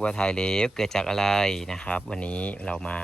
วัวถ่ายเหลวเกิดจากอะไรนะครับ วันนี้เรามา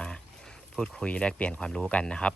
พูดคุยแลกเปลี่ยนความรู้กันนะครับ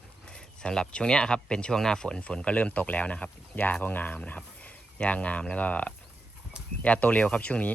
สำหรับช่วงเนี้ยครับเป็นช่วงหน้าฝนฝนก็เริ่มตกแล้วนะครับหญ้าก็งามนะครับหญ้างามแล้วก็หญ้าโตเร็วครับช่วงนี้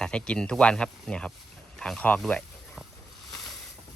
ตัดให้กินทุกวันครับเนี่ยครับทางคอกด้วยครับ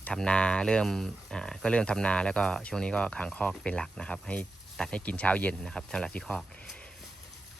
ทำนาเริ่มอ่าก็เริ่มทำนาแล้วก็ช่วงนี้ก็ขังคอกเป็นหลักนะครับ ให้ตัดให้กินเช้าเย็นนะครับสำหรับที่คอก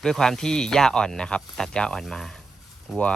ด้วยความที่หญ้าอ่อนนะครับ ตัดหญ้าอ่อนมาวัว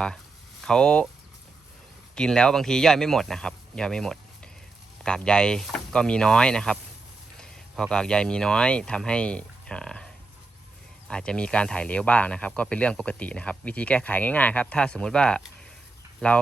เขากินแล้วบางทีย่อยไม่หมดนะครับ ย่อยไม่หมด กากใยก็มีน้อยนะครับ พอกากใยมีน้อยทำให้อ่าอาจจะมีการถ่ายเหลวบ้างนะครับ ก็เป็นเรื่องปกตินะครับ วิธีแก้ไขง่ายๆครับถ้าสมมุติว่าเรา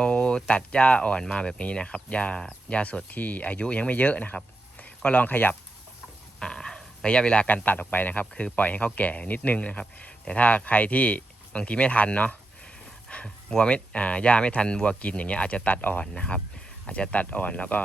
ตัดหญ้าอ่อนมาแบบนี้นะครับหญ้าหญ้าสดที่อายุยังไม่เยอะนะครับ ก็ลองขยับระยะเวลาการตัดออกไปนะครับ คือปล่อยให้เขาแก่นิดนึงนะครับ แต่ถ้าใครที่บางทีไม่ทันเนาะ วัวไม่อ่าหญ้าไม่ทันวัวกินอย่างเงี้ยอาจจะตัดอ่อนนะครับ อาจจะตัดอ่อนแล้วก็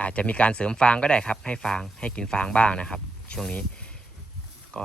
อาจจะมีการเสริมฟางก็ได้ครับ ให้ฟางให้กินฟางบ้างนะครับ ช่วงนี้ ก็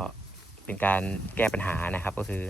เป็นการแก้ปัญหานะครับ ก็คือ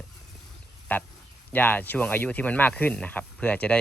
ตัดหญ้าช่วงอายุที่มันมากขึ้นนะครับ เพื่อจะได้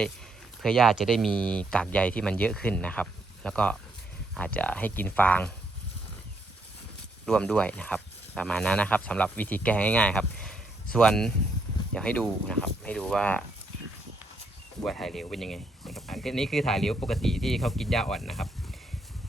เพื่อหญ้าจะได้มีกากใยที่มันเยอะขึ้นนะครับ แล้วก็อาจจะให้กินฟางร่วมด้วยนะครับ ประมาณนั้นนะครับสำหรับวิธีแก้ง่าย ๆ ครับ ส่วน ดี๋ยวให้ดูนะครับ ให้ดูว่าบัวถ่ายเหลวเป็นยังไงนะครับอันนี้คือถ่ายเหลวปกติที่เขากินหญ้าอ่อนนะครับ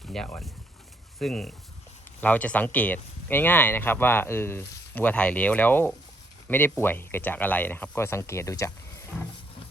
กินหญ้าอ่อน ซึ่งเราจะสังเกตง่ายๆนะครับ ว่าเออบัวถ่ายเหลวแล้วไม่ได้ป่วยเกิดจากอะไรนะครับ ก็สังเกตดูจาก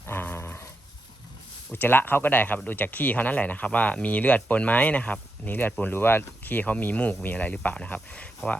อ่าอุจจาระเขาก็ได้ครับ ดูจากขี้เขานั่นแหละนะครับ ว่ามีเลือดปนไหมนะครับ มีเลือดปนหรือว่าขี้เขามีมูกมีอะไรหรือเปล่านะครับ เพราะว่า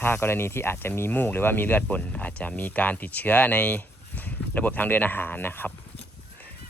ถ้ากรณีที่อาจจะมีมูกหรือว่ามีเลือดปนอาจจะมีการติดเชื้อในระบบทางเดินอาหารนะครับ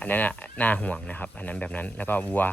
อันนั้นน่ะน่าห่วงนะครับ อันนั้นแบบนั้นแล้วก็วัว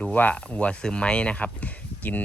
ดูว่าวัวซึมไหมนะครับ กิน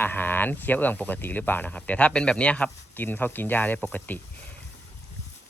อาหารเคี้ยวเอื้องปกติหรือเปล่านะครับ แต่ถ้าเป็นแบบเนี้ยครับกินเขากินหญ้าได้ปกติ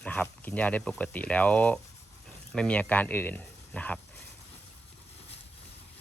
นะครับ กินหญ้าได้ปกติแล้วไม่มีอาการอื่นนะครับ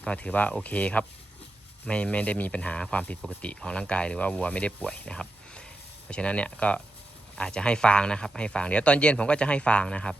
ก็ถือว่าโอเคครับ ไม่ไม่ได้มีปัญหาความผิดปกติของร่างกายหรือว่าวัวไม่ได้ป่วยนะครับ เพราะฉะนั้นเนี่ยก็อาจจะให้ฟางนะครับ ให้ฟางเดี๋ยวตอนเย็นผมก็จะให้ฟางนะครับ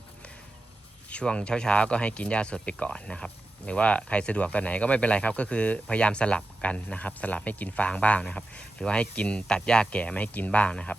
ช่วงเช้าๆก็ให้กินหญ้าสดไปก่อนนะครับหรือว่าใครสะดวกตอนไหนก็ไม่เป็นไรครับก็คือพยายามสลับกันนะครับ สลับให้กินฟางบ้างนะครับ หรือว่าให้กินตัดหญ้าแก่ไมาให้กินบ้างนะครับ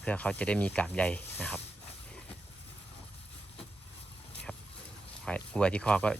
เพื่อเขาจะได้มีกากใยนะครับครับวัวที่คอก็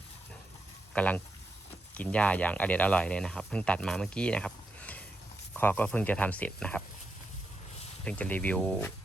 กำลังกินหญ้าอย่างอร่อยอร่อยเลยนะครับ เพิ่งตัดมาเมื่อกี้นะครับ คอก็เพิ่งจะทำเสร็จนะครับ พิ่งจะรีวิว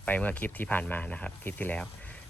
ไปเมื่อคลิปที่ผ่านมานะครับคลิปที่แล้ว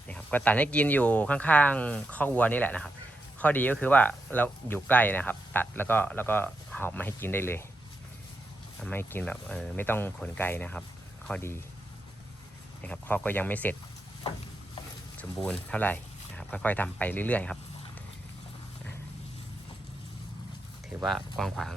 นะครับก็ตัดให้กินอยู่ข้างๆข้อวัวนี่แหละนะครับ ข้อดีก็คือว่าเราอยู่ใกล้นะครับ ตัดแล้วก็แล้วก็หอบมาให้กินได้เลยทำให้กินแบบเออไม่ต้องขนไกลนะครับ ข้อดีนะครับข้อก็ยังไม่เสร็จสมบูรณ์เท่าไหร่นะครับค่อยๆทำไปเรื่อยๆครับ ถือว่ากว้างขวาง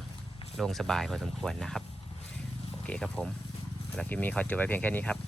โล่งสบายพอสมควรนะครับ โอเคครับผม แล้วคลิปนี้ขอจบไว้เพียงแค่นี้ครับ